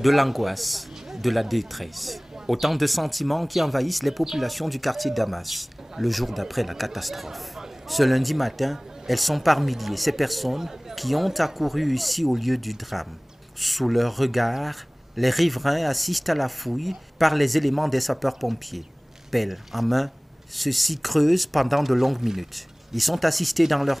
De l'angoisse, de la détresse, autant de sentiments qui envahissent les populations du quartier Damas le jour d'après la catastrophe. Ce lundi matin, elles sont par milliers ces personnes qui ont accouru ici au lieu du drame. Sous leur regard, les riverains assistent à la fouille par les éléments des sapeurs-pompiers. Pelle en main, ceux-ci creusent pendant de longues minutes. Ils sont assistés dans leur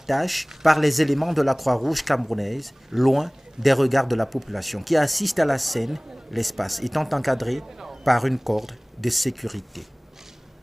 tâche par les éléments de la Croix-Rouge camerounaise, loin des regards de la population qui assiste à la scène, l'espace étant encadré par une corde de sécurité.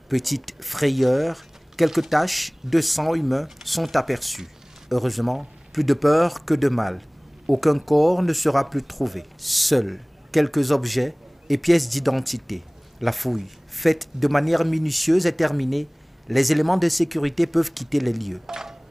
Petite frayeur, quelques taches de sang humain sont aperçues. Heureusement, plus de peur que de mal. Aucun corps ne sera plus trouvé. Seuls quelques objets et pièces d'identité. La fouille, faite de manière minutieuse, est terminée. Les éléments de sécurité peuvent quitter les lieux.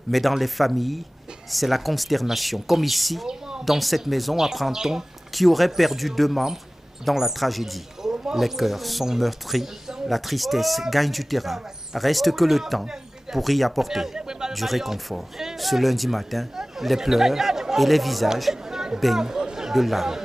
Mais dans les familles, c'est la consternation. Comme ici, dans cette maison, apprend-on qui aurait perdu deux membres dans la tragédie. Les cœurs sont meurtris, la tristesse gagne du terrain. Reste que le temps pour y apporter du réconfort. Ce lundi matin, les pleurs et les visages baignent de larmes.